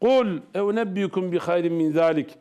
Kul evnebbiyukum bi hayrin min zalik.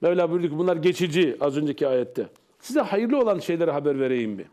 Mevla buyurdu ki bunlar geçici az önceki ayette. Size hayırlı olan şeyleri haber vereyim mi?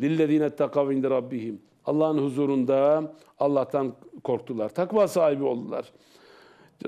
Lillezine takav inde rabbihim. Allah'ın huzurunda Allah'tan korktular. Takva sahibi oldular.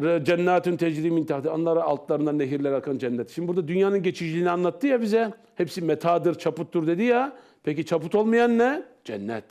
Cennetün tecri min. Onlara altlarından nehirler akan cennet. Şimdi burada dünyanın geçiciliğini anlattı ya bize. Hepsi metadır, çaputtur dedi ya. Peki çaput olmayan ne? Cennet.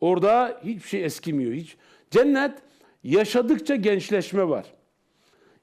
Orada hiçbir şey eskimiyor. Hiç. Cennet yaşadıkça gençleşme var.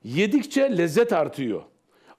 Yedikçe lezzet artıyor.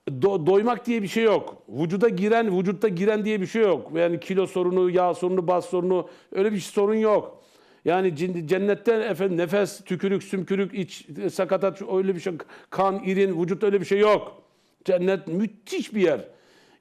Do- doymak diye bir şey yok. Vücuda giren, vücutta giren diye bir şey yok. Yani kilo sorunu, yağ sorunu, baz sorunu öyle bir sorun yok. Yani cin- cennette efendim nefes, tükürük, sümkürük, iç sakatat öyle bir şey, kan, irin, vücut öyle bir şey yok. Cennet müthiş bir yer.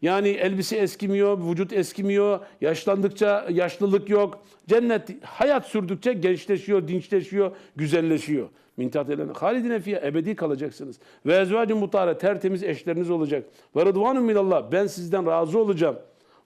Yani elbise eskimiyor, vücut eskimiyor, yaşlandıkça yaşlılık yok. Cennet hayat sürdükçe gençleşiyor, dinçleşiyor, güzelleşiyor. Mintat elen halidine fiye ebedi kalacaksınız. Ve ezvacın mutare tertemiz eşleriniz olacak. Ve rıdvanun minallah ben sizden razı olacağım.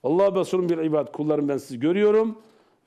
Allah basurun bir ibad kullarım ben sizi görüyorum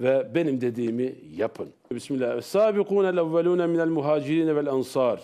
ve benim dediğimi yapın. Bismillah. Sabikun el evvelune minel muhacirin vel ansar.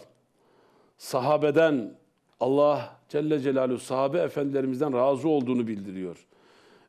Sahabeden Allah Celle Celaluhu sahabe efendilerimizden razı olduğunu bildiriyor.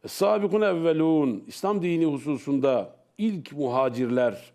Sabikun evvelun İslam dini hususunda ilk muhacirler,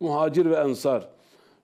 muhacir ve ensar.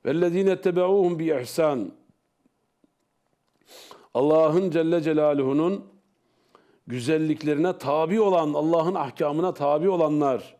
Vellezine tebauhum bi ihsan. Allah'ın Celle Celaluhu'nun güzelliklerine tabi olan, Allah'ın ahkamına tabi olanlar.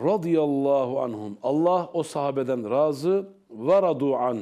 Radıyallahu anhum. Allah o sahabeden razı ve radu an.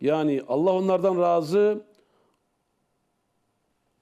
Yani Allah onlardan razı,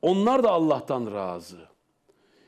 onlar da Allah'tan razı.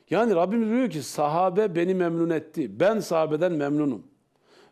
Yani Rabbimiz diyor ki sahabe beni memnun etti. Ben sahabeden memnunum.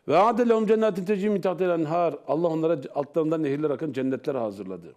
Ve adelehum cennetin tecri min tahtiha enhar. Allah onlara altlarından nehirler akın cennetler hazırladı.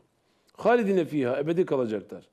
Halidine fiha ebedi kalacaklar.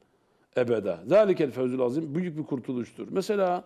Ebeda. Zalikel fevzul azim büyük bir kurtuluştur. Mesela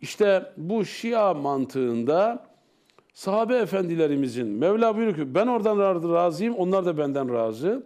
işte bu Şia mantığında sahabe efendilerimizin Mevla buyuruyor ki ben oradan razıyım onlar da benden razı.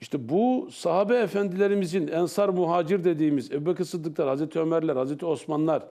İşte bu sahabe efendilerimizin ensar muhacir dediğimiz Ebu Bekir Sıddıklar, Hazreti Ömerler, Hazreti Osmanlar,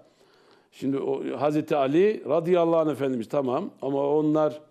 şimdi o Hazreti Ali radıyallahu anh Efendimiz tamam ama onlar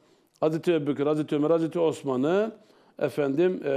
Hazreti Ebu Bekir, Hazreti Ömer, Hazreti Osman'ı efendim e,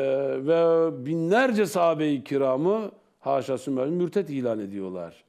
ve binlerce sahabe-i kiramı haşa sümer mürtet ilan ediyorlar.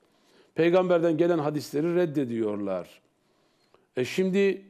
Peygamberden gelen hadisleri reddediyorlar. E şimdi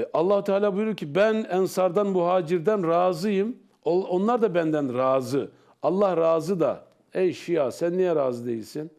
e, allah Teala buyuruyor ki ben ensardan, muhacirden razıyım. Onlar da benden razı. Allah razı da. Ey Şia sen niye razı değilsin?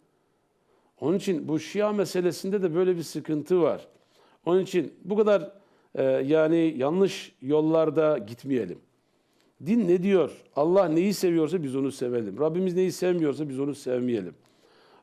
Onun için bu Şia meselesinde de böyle bir sıkıntı var. Onun için bu kadar e, yani yanlış yollarda gitmeyelim. Din ne diyor? Allah neyi seviyorsa biz onu sevelim. Rabbimiz neyi sevmiyorsa biz onu sevmeyelim.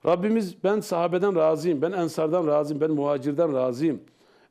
Rabbimiz ben sahabeden razıyım, ben ensardan razıyım, ben muhacirden razıyım.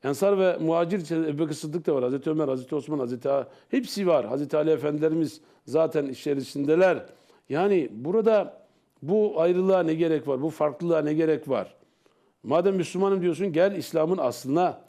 Ensar ve muhacir içerisinde Ebu Sıddık da var. Hazreti Ömer, Hazreti Osman, Hazreti A- hepsi var. Hazreti Ali Efendilerimiz zaten içerisindeler. Yani burada bu ayrılığa ne gerek var? Bu farklılığa ne gerek var? Madem Müslümanım diyorsun gel İslam'ın aslına.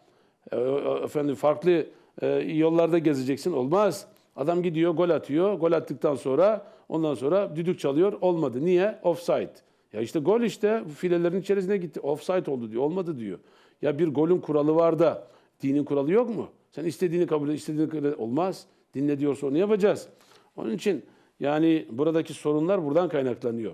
E, e, Efendim farklı e, yollarda gezeceksin. Olmaz. Adam gidiyor gol atıyor. Gol attıktan sonra ondan sonra düdük çalıyor. Olmadı. Niye? Offside. Ya işte gol işte filelerin içerisine gitti. Offside oldu diyor. Olmadı diyor. Ya bir golün kuralı var da dinin kuralı yok mu? Sen istediğini kabul et, istediğini kabul et. Olmaz. Din ne diyorsa onu yapacağız. Onun için yani buradaki sorunlar buradan kaynaklanıyor.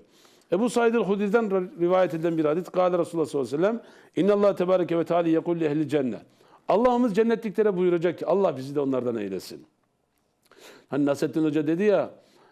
Ebu Said el-Hudri'den rivayet edilen bir hadis. Kâle Resulullah sallallahu aleyhi ve sellem İnne Allah tebareke ve teala yekul li ehli cennet. Allah'ımız cennetliklere buyuracak ki Allah bizi de onlardan eylesin. Hani Nasrettin Hoca dedi ya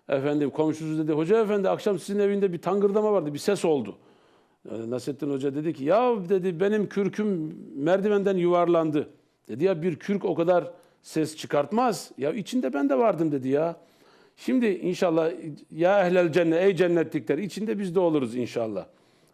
efendim komşusu dedi hoca efendi akşam sizin evinde bir tangırdama vardı bir ses oldu. Yani Nasrettin Hoca dedi ki ya dedi benim kürküm merdivenden yuvarlandı. Dedi ya bir kürk o kadar ses çıkartmaz. Ya içinde ben de vardım dedi ya. Şimdi inşallah ya ehlel cennet ey cennetlikler içinde biz de oluruz inşallah.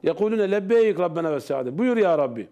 Yekulune lebbeyk Rabbena ve saade. Buyur ya Rabbi.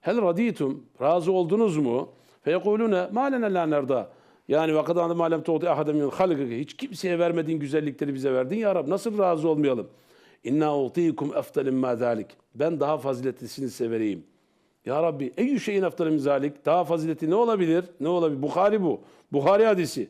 Hel raditum razı oldunuz mu? Fe yekulune ma nerda. Yani ve kadar malem tuğti ahadem min halkike. Hiç kimseye vermediğin güzellikleri bize verdin ya Rabbi. Nasıl razı olmayalım? İnna utikum eftelim ma zalik. Ben daha faziletlisini size vereyim. Ya Rabbi eyyü şeyin eftelim min zalik. Daha fazileti ne olabilir? Ne olabilir? Bukhari bu. Bukhari hadisi.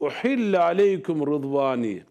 Uhille aleykum rıdvani.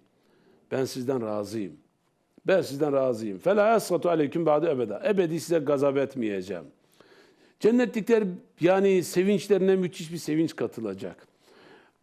Ben sizden razıyım. Ben sizden razıyım. Fela esgatu aleyküm ba'de ebeda. Ebedi size gazap etmeyeceğim. Cennetlikler yani sevinçlerine müthiş bir sevinç katılacak.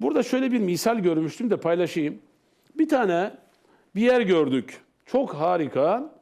Burada şöyle bir misal görmüştüm de paylaşayım. Bir tane bir yer gördük. Çok harika.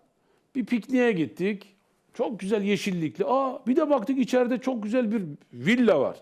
Bir pikniğe gittik. Çok güzel yeşillikli. Aa bir de baktık içeride çok güzel bir villa var.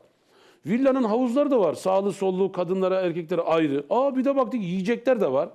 Villanın havuzları da var. Sağlı sollu kadınlara erkeklere ayrı. Aa bir de baktık yiyecekler de var.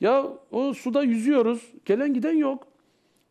Ya o suda yüzüyoruz. Gelen giden yok.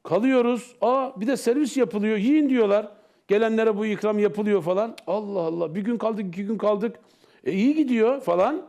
Kalıyoruz. Aa bir de servis yapılıyor. Yiyin diyorlar. Gelenlere bu ikram yapılıyor falan. Allah Allah. Bir gün kaldık, iki gün kaldık. E iyi gidiyor falan.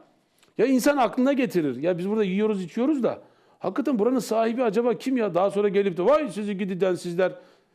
Ya insan aklına getirir. Ya biz burada yiyoruz, içiyoruz da. Hakikaten buranın sahibi acaba kim ya? Daha sonra gelip de vay sizi gididen sizler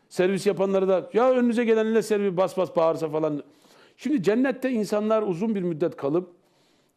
servis yapanları da ya önünüze gelenle servis bas bas bağırsa falan. Şimdi cennette insanlar uzun bir müddet kalıp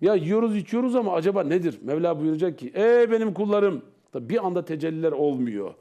ya yiyoruz içiyoruz ama acaba nedir? Mevla buyuracak ki ey benim kullarım. Tabii bir anda tecelliler olmuyor.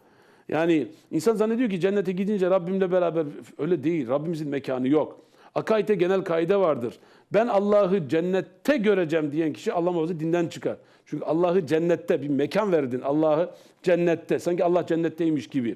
Yani insan zannediyor ki cennete gidince Rabbimle beraber öyle değil. Rabbimizin mekanı yok. Akaid'de genel kaide vardır. Ben Allah'ı cennette göreceğim diyen kişi Allah muhafaza dinden çıkar. Çünkü Allah'ı cennette bir mekan verdin. Allah'ı cennette. Sanki Allah cennetteymiş gibi.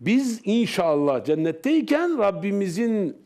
Biz inşallah cennetteyken Rabbimizin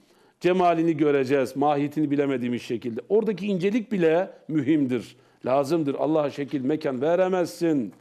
cemalini göreceğiz. Mahiyetini bilemediğimiz şekilde. Oradaki incelik bile mühimdir. Lazımdır. Allah'a şekil, mekan veremezsin.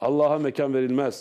Allah'a mekan verilmez.